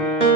you.